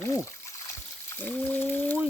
อู้อู้ย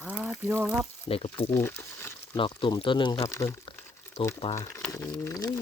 อ่าพี่น้องครับได้กระปูดอกตุ่มตัวหนึ่งครับเบิ่งตัวปลาอู้ย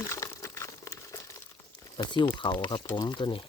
ปลาซิ่วเขาครับผมตัวนี้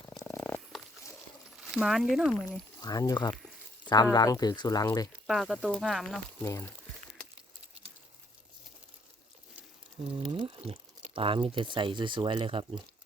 มานอยู่เนาะมื้อนี้หวานอยู่ครับสามหลังถือสุหลังเลยปลากระโตงามเนาะแมนอืมนี่ปลามีแต่ใส่สวยๆเลยครับนี่อ้าอุ้ย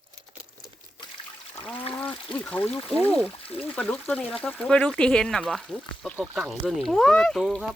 เขาอยู่อู้อู้ปลาดุกตัวนี้แล้วครับผมปลาดุกที่เห็นน่ะบ่อุ๊ยปลากระกังตัวนี้โอ้คนยละตัวครับ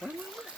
มามามา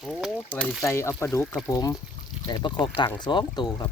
โอ้ไว้ใส่เอาปลาดุกครับผมแต่ปลากระกังสองตัวครับ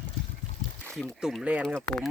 ทิมตุ่มแลนครับผม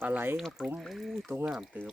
ปลาไหลครับผมอู้ยตัวงามเติบ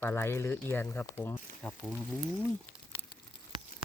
ปลาไหลหรือเอียนครับผม ครับผมอู้ย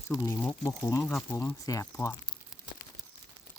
สุ่มนี่มกบกขมครับผมแสบพอ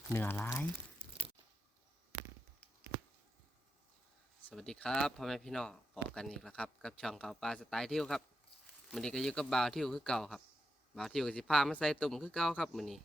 เหนือร้าย วัสดีครับพ่อแม่พี่น้องพอกันอีกแล้วครับ กับช่องเขาปลาสไตล์เที่ยวครับมื้อนี้ก็อยู่กับบาวเที่ยวคือเก่าครับบาวเที่ยวก็สิพามาใส่ตุ่มคือเก่าครับมื้อนี้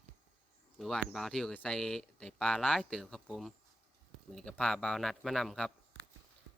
มือวานบาวเที่ยวก็ใส่แต่ปลาหลายเติบครับผมมื้อนี้ก็พาบาวนัดมานำครับ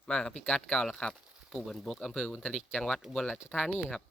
มากับพี่กัดเก่าแล้วครับผู้บนบกอำเภออุทลิกจังหวัดอุบลราชธานีครับ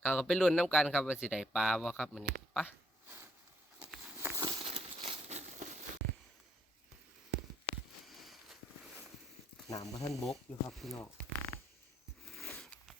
เขาก็ไปลุ้นน้ำกันครับว่าสิได้ปลาบ่ครับมื้อนี้ไปะ น้ำบ่ท่านบกอยู่ครับพี่น้อง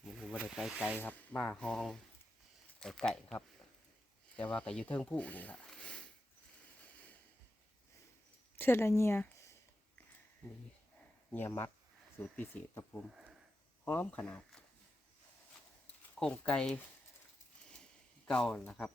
นี่ว่าได้ไกลๆครับ มาห้องไก่ครับ แต่ว่าก็อยู่เทิงผู้นี่ละเชลเนียนี่เงียมักสูตรพิเศษครับผมหอมขนาด โครงไก่เก่านะครับ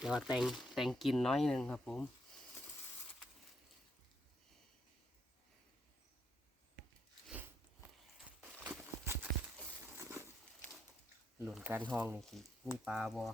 แล้วาแต่งแต่งกินน้อยหนึงครับผมหลุน การห้องนี่สิมีปลาบอ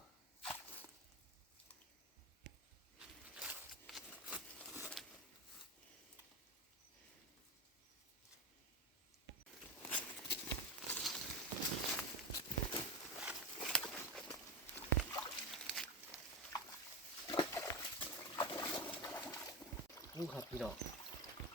นี่ครับพี่ดอก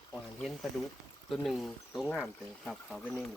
หวานเห็นปลาดุกตัวหนึ่งตัวงามเต๋อครับเขาไปนี่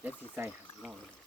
แล้วสีใส่หางนอกเลย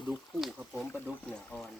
ลาดุกผู้ครับผมปลาดุกเหนืออ่อน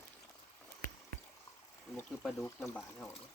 มันคือปลาดุกน้ำบานเขาเนาะ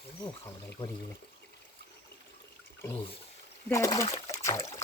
โอ้เขาได้พอดีเลยนี่แดดบ่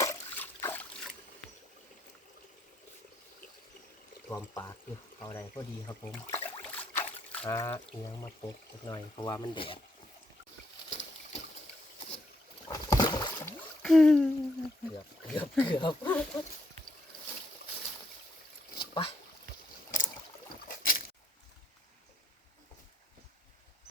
ใช่รวมปากอยู่เอาได้ก็ดีครับผมอาเอียงมาปกสักหน่อยเพราะว่ามันแดดเกือบเกือบเกือบไปครับ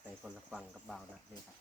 ไปคนละฟังกับบ่าวนะเลยครับ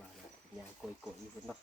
บ่าวนะยางโกยโกยอยู่คนเนาะ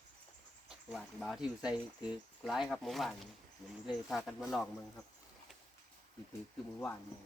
หวานบ่าว ที่อยู่ใส่คือร้ายครับเมื่อวานมันเลยพากันมาลองมึงครับที่คือคือเมื่อวานนี่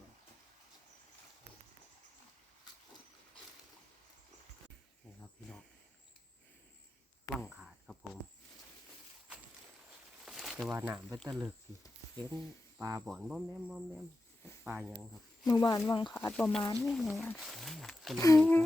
นี่ครับพี่น้องว่างขาดครับผม แต่ว่าหนามเป็นตะลึกอยู่เห็นปลาบ่อนบ่แม่มบ่แม่มปลาหยังครับ เมื่อวานวังขาดประมาณนี้เมื่อวานคนละหนึ่งครับ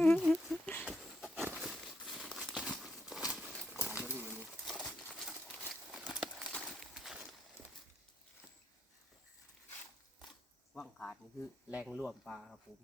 ว่างขาดนี่คือ แรงร่วมปลาครับผม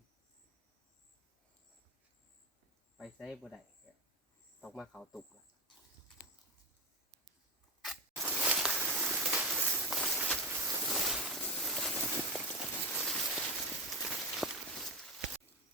ไปใช้บ่ได้ต้องมาเขาตุกละ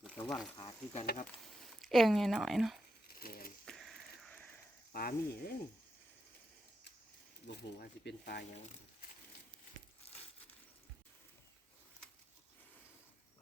มันจะว่างขาดที่กันครับ เองหน่อยๆเนาะแม่นปลามีเด้นี่บ่ฮู้ว่าสิเป็นปลาหยัง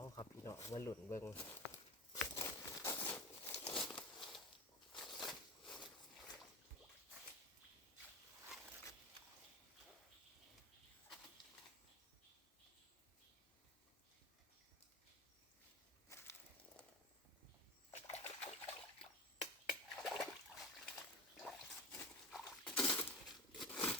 เอาครับพี่น้องมาหลุนเบิง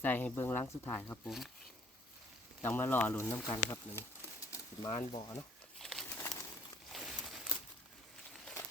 ใส่ให้เบื้องล้างสุดท้ายครับผม จังมาหล่อหลุนน้ำกันครับนี่สิมานบ่อเนาะ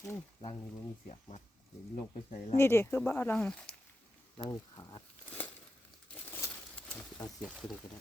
อื้อลังนี้บ่มีเสียบมัดเดี๋ยวลงไปใส่ลังนี่เด็กคือบ้าลังลังนี่ขาดเอาเอาเสียบขึ้นก็ได้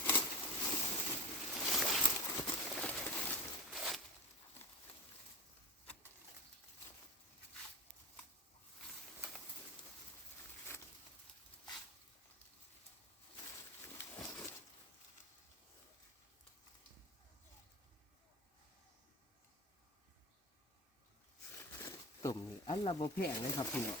ตุ่มนี่อันละบแพงเลยครับพี่น้อง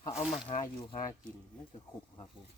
เขาเอามาหาอยู่หากินมันก็คุ้มครับผม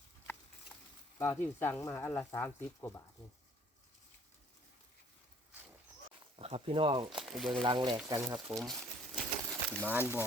ปลาที่สั่งมาอันละสามสิบกว่าบาทนี่ครับพี่น้องเบิ่งรังแหลกกันครับ ผมมานบอ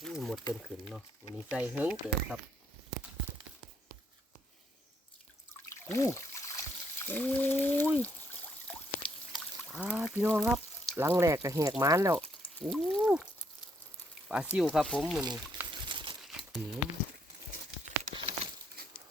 นี่หมดเต็มขืนเนาะวันนี้ใส่เฮิงเกิดครับอู้อู้ยอ่าพี่น้องครับหลังแรกก็แหกมานแล้ว อู้ปลาซิวครับผมมือนี้อืม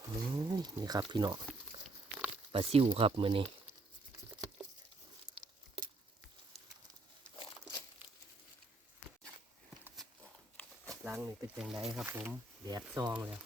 อืมนี่ครับพี่น้องปลาซิวครับมือนี้หลังนี่เป็นจังไดครับผมแดดซองแล้ว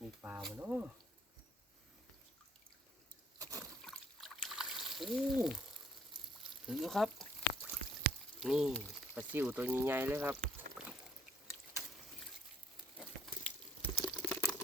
มีปลาบ่เนาะโอ้ ถืออยู่ครับ นี่ปลาซิวตัวใหญ่ๆเลยครับ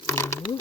อื้อหือ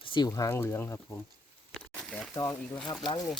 ปลาซิวหางเหลืองครับผมแดดจองอีกแล้วครับหลังนี่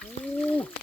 โอ้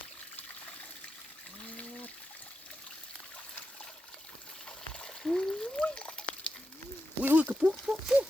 อุ้ยอุ้ยกระปุกปุกปุก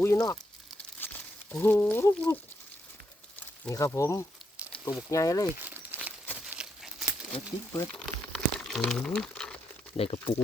ปุยอยู่นอกโอ้โหนี่ครับผมตัวบุกใหญ่เลยเปิดติ๊กเปิดอือได้กระปู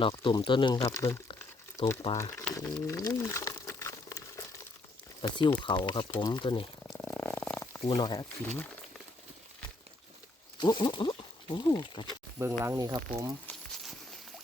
นอกตุ่มตัวหนึ่งครับเบิ้งตัวปลาโอ้ยปลาซิ่วเขาครับผมตัวนี้ปูหน่อยอัดกินอู้อู้อู้อู้กับเบิ้งหล้างนี่ครับผม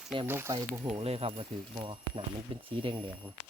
แนมลงไปโบโหเลยครับมาถือบอหนามันเป็นสีแดงแดงๆ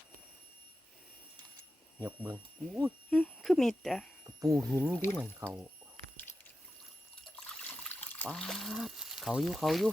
ยกเบิ้งอู้ยหึคือมิดอะกระปูหินที่นั่นเขาป๊าดเขาอยู่เขาอยู่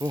นี่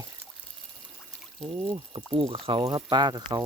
โอ้กระปูกับเขาครับปลากับเขา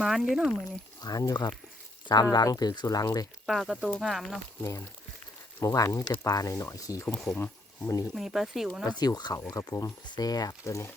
มานอยู่เนาะมื้อนี้หานอยู่ครับสามหลังถือสุหลังเลยปลากระโตงามเนาะแมนเมื่อวานมีแต่ปลาหน่อยๆขี่ขมๆมันนี้มื้อนี้ปลาสิวปลาเนาะซิวเขาครับผมแซ่บตัวนี้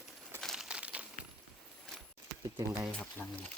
เป็นจังไดครับหลังนี้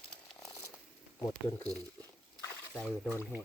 หมดจนขึ้นใจโดนแห้ง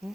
อื้อ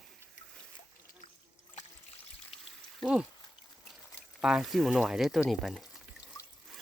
อื้อปลาซิวหน่อยได้ตัวนี้บัดน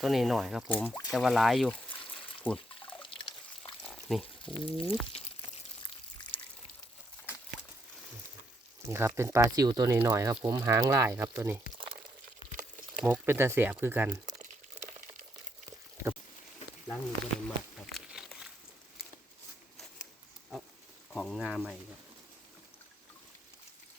ตัวนี้หน่อยครับผม แต่ว่าร้ายอยู่ปุ่นนี่อู้ยนี่ครับเป็นปลาซิวตัวนี้หน่อยครับผมหางลายครับตัวนี้มกเป็นตาเสียบคือกันกับ ล้างมือบนมัดครับ เอาของงาใหม่ครับ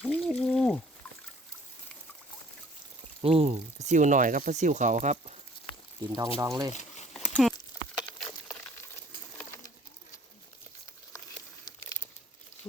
โอ้โหนี่ปลาซิวหน่อยครับปลาซิวเขาครับ กินดองดองๆเลย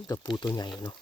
กับปูตัวใหญ่เนาะ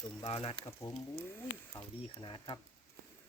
ตุ่มบาวนัดครับผมอุ้ยเขาดีขนาดครับ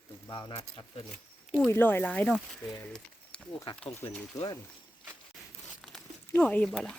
ตุ่มบาวนัดครับตัวนี้อุ้ยลอยหลายเนาะแมนอู้ขักของเพื่อนอยู่ตัวนี่ลอยอยู่บ่ล่ะ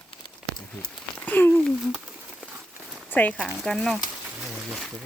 ใส่ขางกันเนาะเอายกเบิ้ง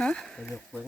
ฮะเอายกเบิ้ง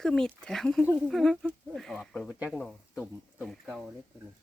คือมิดแท้ออกเลยมาจักหนอตุ่มตุ่มเก่าเล็กตัวนี้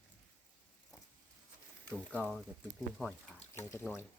ตุ่มเก่าจะเป็นที่ห้อยขาดเลยจักหน่อยป๊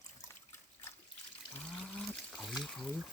าด เขาอยู่เขาอยู่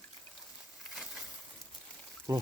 นี่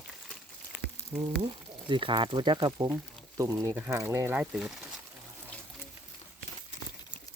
อือสีขาดว่าจักครับผม ตุ่มนี่ก็ห่างในร้ายเติบ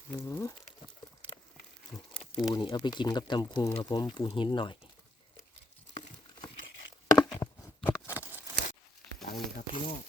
อือปูนี่เอาไปกินกับตำคุงครับผมปูหินหน่อยหลังนี้ครับพี่น้อง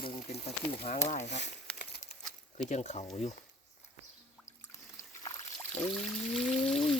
เบิงเป็นปลาซิวหางลายครับ คือจังเขาอยู่โอ้ย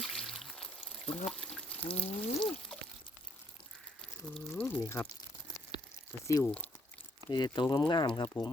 คุณครับอืออือนี่ครับปลาซิวมีแต่โตวงามๆครับผม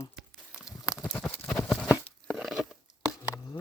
อื้อ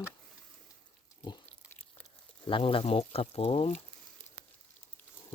นี่ลังละมกครับผม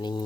นี่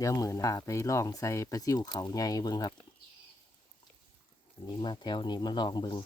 เดี๋ยวเหมือนป่าไปลองใส่ปลาซิวเขาใหญ่เบิ่งครับ อันนี้มาแถวนี้มาลองเบิ่ง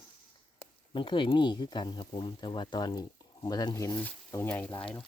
มันเคยมีคือกันครับผม แต่ว่าตอนนี้ผมบ่ทันเห็นตัวใหญ่หลายเนาะ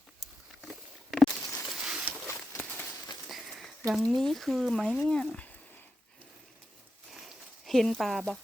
หลังนี้คือไหมเนี่ย เห็นปลาบ่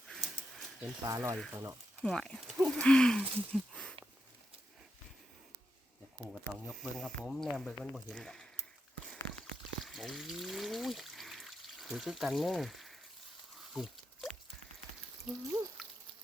เป็นปลาลอยอยู่ข้างนอกห่วยเดี๋ยวผมก็ต้องยกเบิ่งครับผมแนมเบิ่งมันบ่เห็นดอก โอ้ยถือคือกันเนาะนี่อื้อ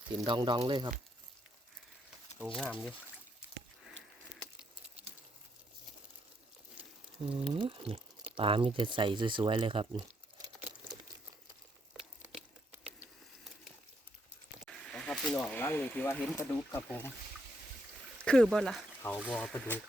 เห็นดองดองๆเลยครับตัวงามเดิอืมนี่ปลามีแต่ใส่สวยๆเลยครับนี่นะครับพี่น้องล่างนี่ที่ว่าเห็นปลาดุกครับผม คือบ่ล่ะเขาบอปลาดุก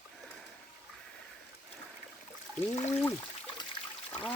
อุ้ ยอ้า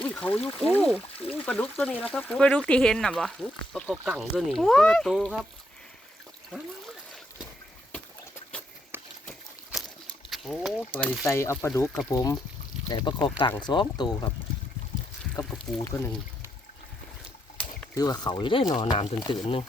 อุ้ยเขาอยู่อู้อู้ปลาดุกตัวนี้นะครับผมปลาดุกที่เห็นน่ะบ่อุ๊ยปลากระกังตัวนี้โอ้คนยละตัวครับมามามาโอ้วันนี้ใส่เอาปลาดุกครับผมใส่ปลากระกังสองตัวครับกับกระปูตัวหนึ่งถือว่าเขาอยู่ได้หนอน้ำตื่นๆหนึง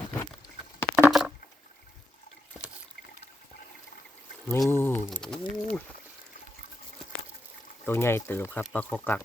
นี่อู้ตัวใหญ่เติบครับปลาคอกัง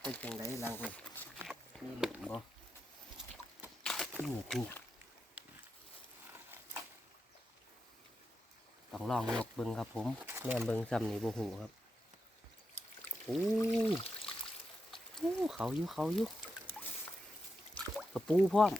เป็นจังไดลังเลยมีหลุมบ่นี่นี่ ต้องลองยกเบิ้งครับผมแม่เบิ้งซ้ำนี่บ่หูครับโอ้โอ้เขาอยู่เขาอยู่กระปูพร้อม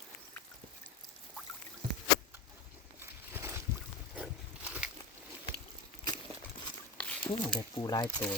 อืมได้ปูลายตัว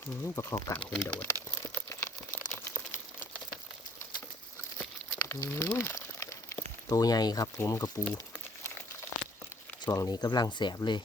เอืมปลาคอกังเป็นโดดอืม ตัวใหญ่ครับผมกับปู ช่วงนี้กำลังแสบเลย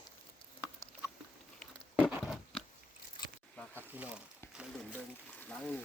มาครับพี่น้องมาหลุนเดินล้างนี่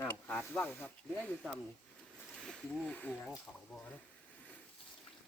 น้ำขาดว่างครับเลืออยู่จำนี่กินนี่อีหยังเขาบ่นะ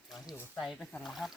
มาหิวใส่ไปสั่นละครับ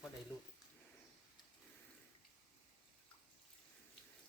ก็ได้ลุ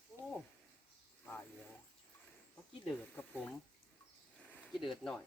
โอ้ปลาเยอะเอากี้เดือดกับผมกี้เดือดหน่อย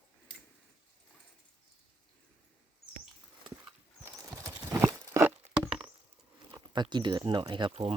ปลากีเดือดหน่อยครับผม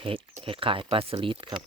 เห็คล้ายปลาสลิดครับ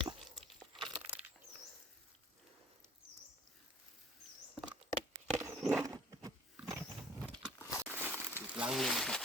อีกลังหนึงครับ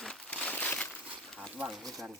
ขาดว่างด้วยกัน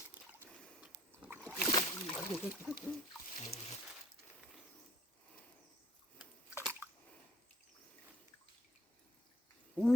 อุ้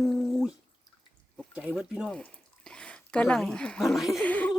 ยตกใจเบิดพี่น้อง กำลังอะไร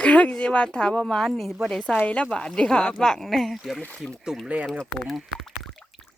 กำลังสิว่าถามประมาณนี่บ่ได้ใส่แล้วบาดดีค่ะบังแน่เดี๋ยวมันทิมตุ่มแลนครับผม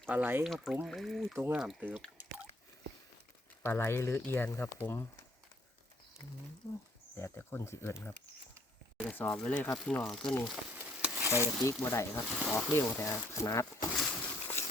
ปลาไหลครับผมอู้ยตัวงามเติบปลาไหลหรือเอียนครับผมอืมแต่แต่คนสิเอิญครับกระสอบไว้เลยครับพี่น้องตัวนี้ใส่กระติกบ่ได้ครับออกเร็วแต่ขนาด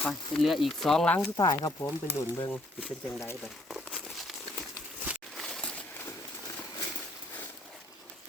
ไปเป็นเรืออีกสองหลังสุดท้ายครับผมเป็นหลุนเบิงสิเป็นจังไดไป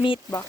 มีดบ่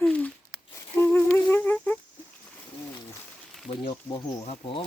อู้บนยกบหูครับผม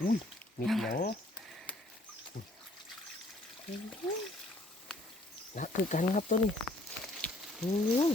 อุ้ยมิดหนังนักคือกันครับตัวนี้โอ้ย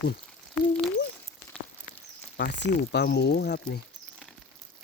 คุณโอ้ยปลาซิวปลาหมูครับนี่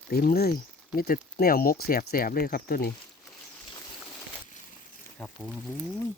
เต็มเลยมีแต่แนวมกแสบๆเลยครับตัวนี้ ครับผมโอ้ย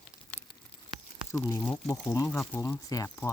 ซุ่มนี่มกบขมครับผมแสบพอ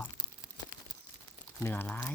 เนื้อร้าย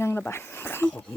ยังละบาดโอ้โห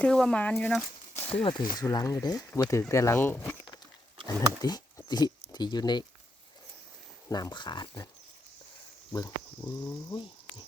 ถือว่ามานอยู่เนาะถือว่าถึงสุลังอยู่เด้บ่ถึงแต่หลังอันนั้นติที่ที่อยู่ในน้ำขาดนั่นเบิ่งโอ้ยนี่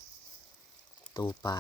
ตูปลา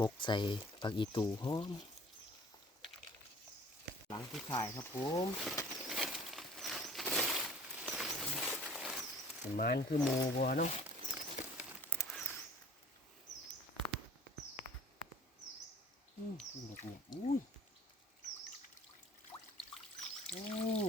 มกใส่ปักอีตูหอม หลังที่ถ่ายครับผมเห็นมันคือโมบัวเนาะอืมเงียบเงียบๆอุ้ยอื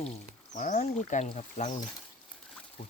มมันคือกันครับหลังนี่อุ้ย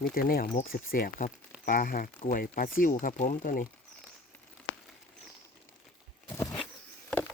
มีแต่แนวมกเสียบๆครับ ปลาหากกล้วย ปลาซิวครับผมตัวนี้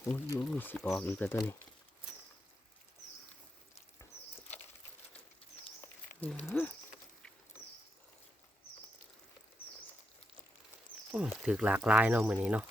อ้ยโอ้ยสิออกอีกแล้วตัวนี้ถือหลากหลายเนาะมือนี้เนาะ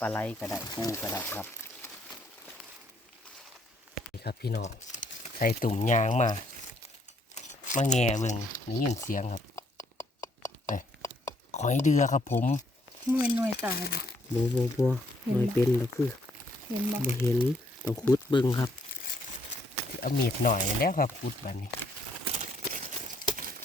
ปลาไหลกระไดปูกระไดครับนี่ครับพี่น้องใส่ตุ่มยางมา มาแง่เบิ่งนี่ยินเสียงครับเอ้ยหอยเดือครับผมหน่วยหน่วยตายบ่ บัวบัวบัวเห็นหน่อยบ่เป็นแล้วคือเห็นบ่บ่เห็นต้องคุดเบิ่งครับเอามีดหน่อยแล้วครับคุดแบบนี้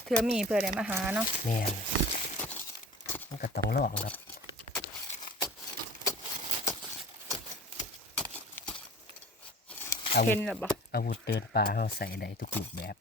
เถื่อมีเพื่อได้มาหาเนาะแม่นมันก็ต้องลองครับอาวุเห็ธนแล้วบ่อาวุธเดินป่าเราใส่ได้ทุกรูปแบบ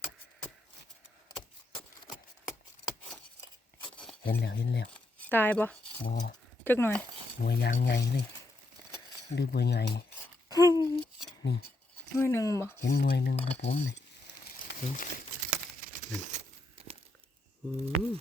เห็นแล้วเห็นแล้วตายบ่บ่ จักหน่อยหัวยางไงเลยหรือบัวใหญ่นี่หน่วยหนึ่งบ่เห็นหน่วยหนึ่งครับผมเลยเห็นนี่อืม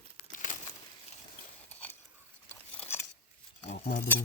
ออกมาเบึง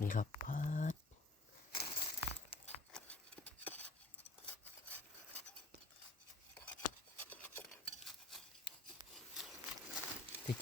นี่ครับพัด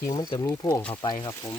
จริงมันจะมีพ่วงเข้าไปครับ ผม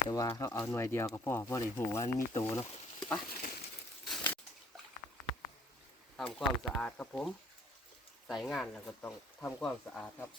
แต่ว่าเขาเอาหน่วยเดียวก็พอพราะเลยหูว่ามันมีโตเนาะไปทำความสะอาดครับผม ใส่งานแล้วก็ต้องทำความสะอาดครับ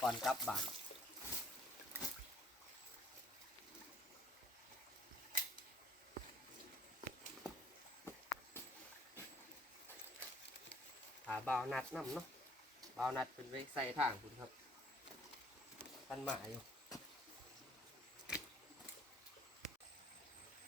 ก่อนกลับบ้าน บาวนัดน้ำเนาะบาวนัดเป็นไปใส่ทางคุณครับท่านหมาอยู่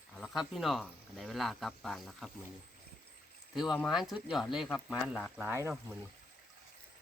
เอาละครับพี่น้องได้เวลากลับบ้านแล้วครับมือนี้ถือว่าม้านสุดยอดเลยครับม้านหลากหลายเนาะมือนี้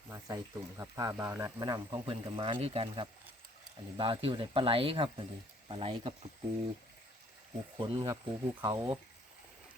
มาใส่ตุ่มครับผ้าบาวนัดมานำของเพิ่นกับม้านด้วยกันครับ อันนี้บาวที่ได้ปลาไหลครับมือนี้ปลาไหลกับปูปูขนครับปูภูเขา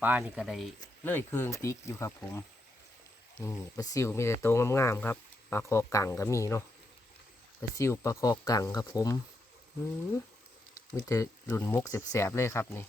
ปลานี่ก็ได้เลื่อยเครื่องติ๊กอยู่ครับผม นี่ปลาซิวมีแต่โตงามๆครับปลาคอกังก็มีเนาะปลาซิวปลาคอกังครับผมมีแต่หลุนมกแสบๆเลยครับนี่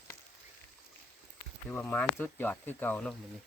คือว่ามานสุดยอดคือเก่าเนาะมันนี่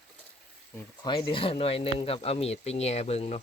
นี่คอยเดือหน่อยหนึงครับเอามีดไปแง่เบิงเนาะ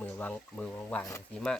มือวางมือวางๆสีมา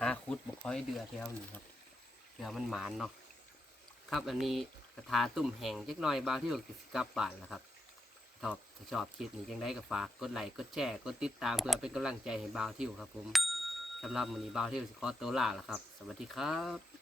หาคุดบ่คอยเดือแถวนี้ครับเถื่อมันหมานเนาะครับอันนี้กระทาตุ่มแห้งจักน่อยบางที่กิจกลับบ้านแล้วครับ ชอบถ้าชอบคลิปนี้ยังไงก็ฝากกดไลค์กดแชร์กดติดตามเพื่อเป็นกำลังใจให้บ่าวทิวครับผมสำหรับวันนี้บ่าวทิวสิขอตัวลาแล้วครับ สวัสดีครับ